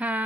ค่ะ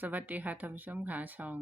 สวัสดีค่ะท่านผู้ชมค่ะช่อง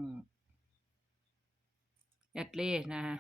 แอดเล่นะคะ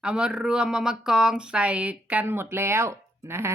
เอามารวมเอามากองใส่กันหมดแล้วนะคะ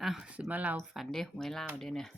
เอาสิมาเราฝันได้หวยเล่าเด้เนี่ย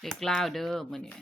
เล็กเล่าเด้อมันเนี่ย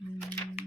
อืม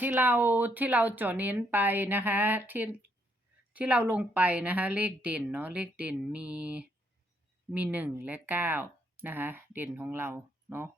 ที่เราที่เราเจาะเน้นไปนะคะที่ที่เราลงไปนะคะ เลขเด่นเนาะเลขเด่นมีมีหนึ่งและเก้านะคะเด่นของเราเนาะ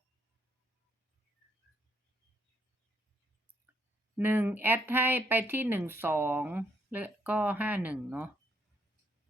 หนึ่งแอดให้ไปที่หนึ่งสองแล้วก็ห้าหนึ่งเนาะ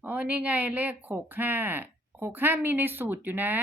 โอ้นี่ไงเลขหกห้าหกห้ามีในสูตรอยู่นะ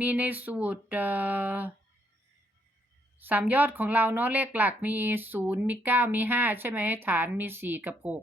มีในสูตรเอ่อ สามยอดของเราเนาะเลขหลักมีศูนย์มีเก้ามีห้าใช่ไหมฐานมีสี่กับหก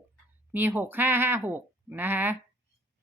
มีหกห้าห้าหกนะคะ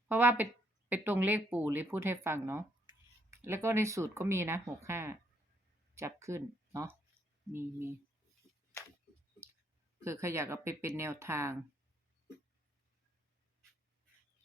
เพราะว่าไปไปตรงเลขปู่เลยพูดให้ฟังเนาะแล้วก็ในสูตรก็มีนะหกห้าจับขึ้นเนาะมีมีคือขยากเอาไปเป็นแนวทาง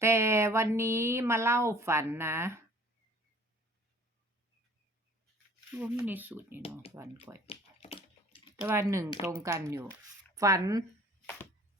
แต่วันนี้มาเล่าฝันนะ ว่ามีในสูตรนี่เนาะฝันก่อย แต่ว่าหนึ่งตรงกันอยู่ ฝัน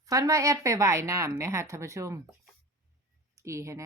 ฝันว่าแอดไปว่ายน้ำไหมคะท่านผู้ชม ดีแค่ไหน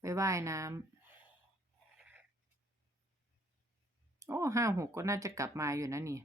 ไปว่ายน้ำโอ้ห้าหกก็น่าจะกลับมาอยู่นะนี่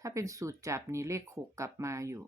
ถ้าเป็นสูตรจับนี่เลขหกกลับมาอยู่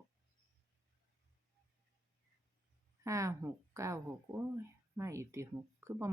ห้าหกเก้าหกโอ้ยมาอีกตีหกคือบ่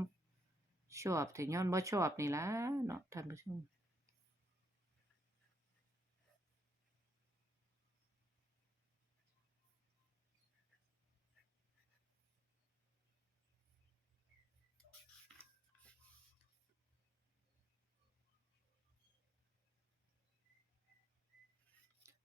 ชอบแต่ย้อนบ่ชอบนี่ล่ะเนาะท่านผู้ชม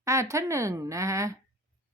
อ่าถ้าหนึ่งนะคะ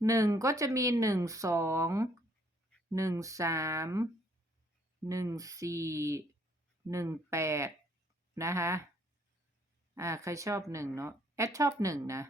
หนึ่งก็จะมีหนึ่งสองหนึ่งสามหนึ่งสี่ หนึ่งแปดนะคะอ่าใครชอบหนึ่งเนาะแอดชอบหนึ่งนะ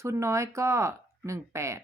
ทุนน้อยก็หนึ่งแปด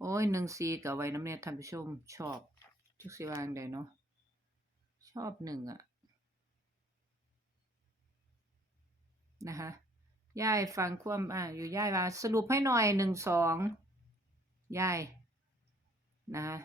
โอ้ยหนึ่งซีกับไว้น้ำเนี่ยท่านผู้ชมชอบทุกสิวางใดเนาะชอบหนึ่งอะ นะคะย่ายฟังความอ่าอยู่ย่ายว่าสรุปให้หน่อยหนึ่งสองย่ายนะคะ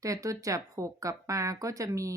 แต่ตัวจับหกกับปลาก็จะมี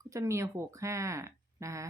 ก็จะมีหกห้านะคะ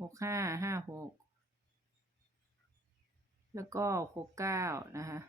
หกห้าห้าหก แล้วก็หกเก้านะคะ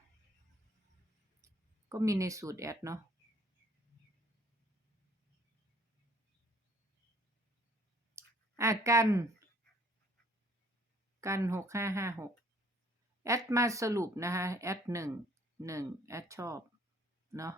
ก็มีในสูตรแอดเนาะอะกัน กันหกห้าห้าหกแอดมาสรุปนะคะแอดหนึ่งหนึ่งแอดชอบ เนาะ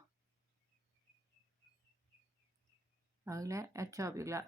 เอาอีกแล้วแอดชอบอีกแล้ว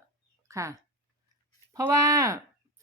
ค่ะ เพราะว่า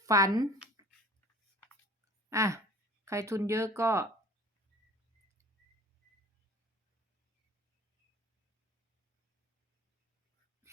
ฝัน อะ รทุนเยอะก็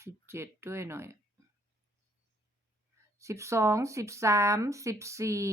สิบเจ็ดด้วยหน่อย สิบสอง สิบสาม สิบสี่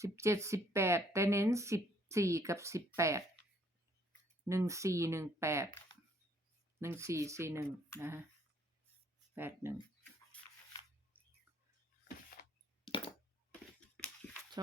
สิบเจ็ดสิบแปดแต่เน้นสิบสี่กับสิบแปดหนึ่งสี่หนึ่งแปดหนึ่งสี่สี่หนึ่งนะฮะแปดหนึ่ง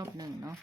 อบหนึ่งเนาะ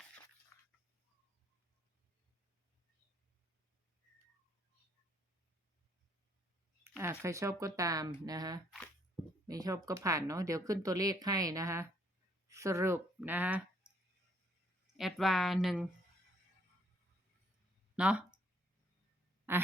อ่าใครชอบก็ตามนะคะไม่ชอบก็ผ่านเนาะเดี๋ยวขึ้นตัวเลขให้นะคะสรุปนะคะแอดวาหนึ่งเนาะอะ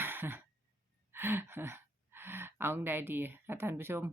เอาจั่งใดดีคะท่านผู้ชม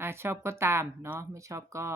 อ่าชอบก็ตามเนาะไม่ชอบก็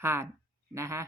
ผ่านนะคะ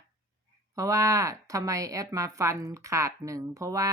เพราะว่าทำไมแอดมาฟันขาดหนึ่งเพราะว่า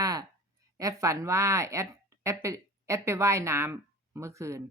แอดฝันว่าแอดแอดไปแอดไปว่ายน้ำเมื่อคืน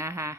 นะคะ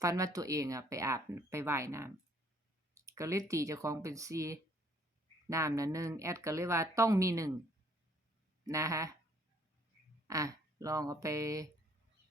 ฝันว่าตัวเองอะไปอาบไปว่ายน้ำก็เลยตีเจ้าของเป็นซีน้ำนะหนึ่งแอดก็เลยว่าต้องมีหนึ่งนะคะอะลองเอาไป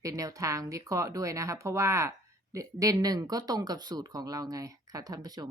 เป็นแนวทางวิเคราะห์ด้วยนะคะ เพราะว่าเดเด่นหนึ่งก็ตรงกับสูตรของเราไงค่ะท่านผู้ชม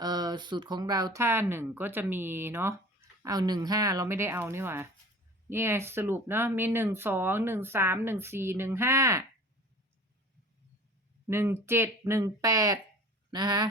เอ่อสูตรของเราถ้าหนึ่งก็จะมีเนาะเอาหนึ่งห้าเราไม่ได้เอานี่หว่านี่ไงสรุปเนาะมีหนึ่งสองหนึ่งสามหนึ่งสี่หนึ่งห้าหนึ่งเจ็ดหนึ่งแปดนะคะ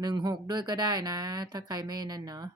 หนึ่งหกด้วยก็ได้นะ ถ้าใครไม่นั่นเนาะ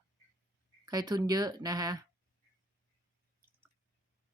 ใครทุนเยอะนะคะ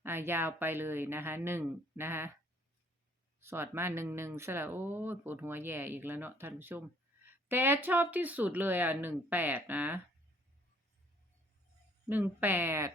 อ่ายาวไปเลยนะคะหนึ่งนะคะ สอดมาหนึ่งหนึ่งซะแล้วโอ้ปวดหัวแย่อีกแล้วเนาะท่านผู้ชม แต่ชอบที่สุดเลยอะหนึ่งแปดนะหนึ่งแปด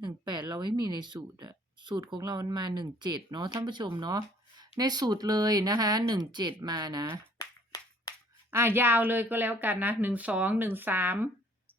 หนึ่งแปดเราไม่มีในสูตรอะสูตรของเรามันมาหนึ่งเจ็ดเนาะท่านผู้ชมเนาะในสูตรเลยนะคะหนึ่งเจ็ดมานะอะยาวเลยก็แล้วกันนะหนึ่งสองหนึ่งสาม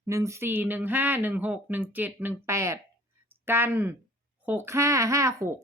หนึ่งสี่หนึ่งห้าหนึ่งหกหนึ่งเจ็ดหนึ่งแปดกัน หกห้าห้าหก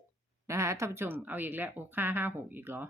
นะคะท่านผู้ชมเอาอีกแล้วหกห้าห้าหกอีกเหรอ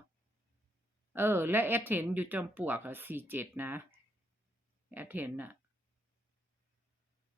เออ และแอดเห็นอยู่จอมปลวกอะสี่เจ็ดนะแอดเห็นอะ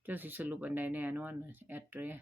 เจ้าสิสรุปอันใดแน่นอนแอดเรย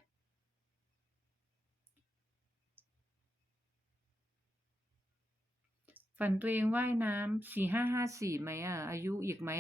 ฝันตัวเองว่ายน้ำสี่ห้าห้าสี่ไหมอะ อายุอีกไหม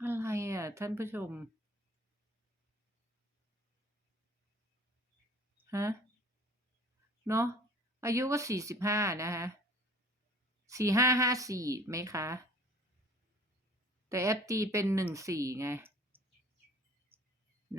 อะไรอะ ท่านผู้ชม ฮะเนาะอายุก็สี่สิบห้านะคะสี่ห้าห้าสี่ไหมคะ แต่แอดตีเป็นหนึ่งสี่ไง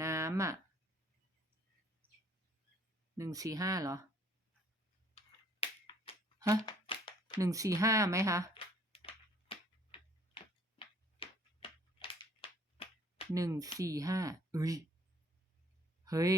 น้ำอะหนึ่งสี่ห้าเหรอ ฮะหนึ่งสี่ห้าไหมคะหนึ่งสี่ห้าเฮ้ย เฮ้ย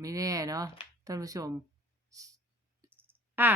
ไม่แน่เนาะท่านผู้ชม อะ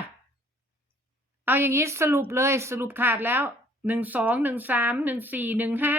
เอาอย่างนี้สรุปเลยสรุปขาดแล้วหนึ่งสองหนึ่งสามหนึ่งสี่หนึ่งห้า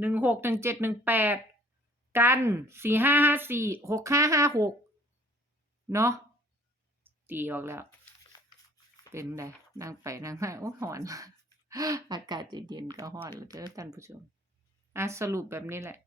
หนึ่งหกหนึ่งเจ็ดหนึ่งแปดกันสี่ห้าห้าสี่หกห้าห้าหกเนาะตีออกแล้ว เป็นไงนั่งไปนั่งมาโอ้หอน อากาศเย็นๆก็หอนแล้วเจ้าท่านผู้ชมอะสรุปแบบนี้แหละ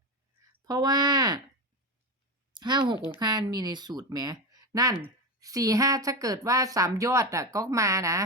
เพราะว่า ห้าหกหกห้ามีในสูตรไหมนั่นสี่ห้าถ้าเกิดว่าสามยอดอะ ก็มานะ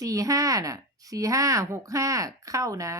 สี่ห้าน่ะสี่ห้าหกห้าเข้านะ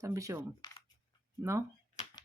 ท่านผู้ชม เนาะ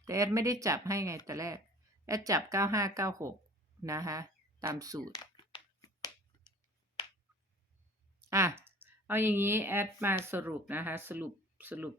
แต่แอดไม่ได้จับให้ไงแต่แรก แอดจับเก้าห้าเก้าหกนะคะ ตามสูตร อะ เอาอย่างนี้ แอดมาสรุปนะคะ สรุปสรุป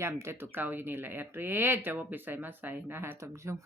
ย้ำแต่ตัวเก่าอยู่นี่แหละแอดเรจะว่าไปใส่มาใส่นะคะท่านผู้ชม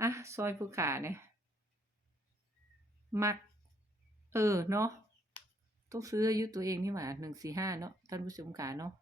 อะซอยผู้ขาเนี่ย มัก เออเนาะต้องซื้ออายุตัวเองนี่หว่าหนึ่งสี่ห้าเนาะท่านผู้ชมขาเนาะ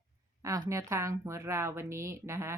อ้าวแนวทางหัวราววันนี้นะคะ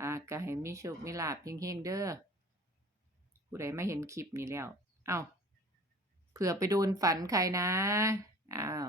อ่าก็ให้มีโชคมีลาบเฮงๆเด้อผู้ใดไม่เห็นคลิปนี้แล้วเอ้าเผื่อไปโดนฝันใครนะอ้าว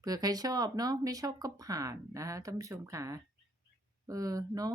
เผื่อใครชอบเนาะไม่ชอบก็ผ่านนะคะท่านผู้ชมขาเออเนาะ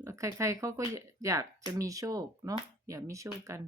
แล้วใครๆเขาก็อยากจะมีโชคเนาะอยากมีโชคกัน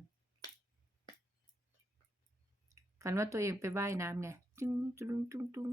ฝันว่าตัวเองไปว่ายน้ำไงจุ้งจุ้งจุ้งจุ้ง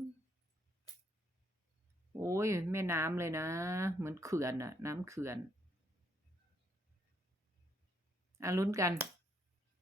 โอ้ยแม่น้ำเลยนะ เหมือนเขื่อนอะน้ำเขื่อนอะลุ้นกัน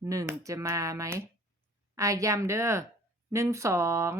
หนึ่งจะมาไหมอะย้ำเด้อหนึ่งสอง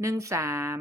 หนึ่งสาม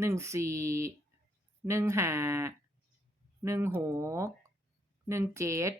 หนึ่งสี่หนึ่งห้าหนึ่งหกหนึ่งเจ็ด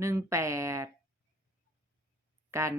หนึ่งแปดกัน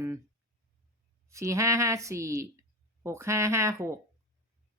สี่ห้าห้าสี่หกห้าห้าหก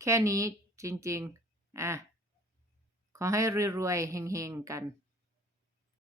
แค่นี้จริง ๆ อะ ขอให้รวยๆเฮงๆกัน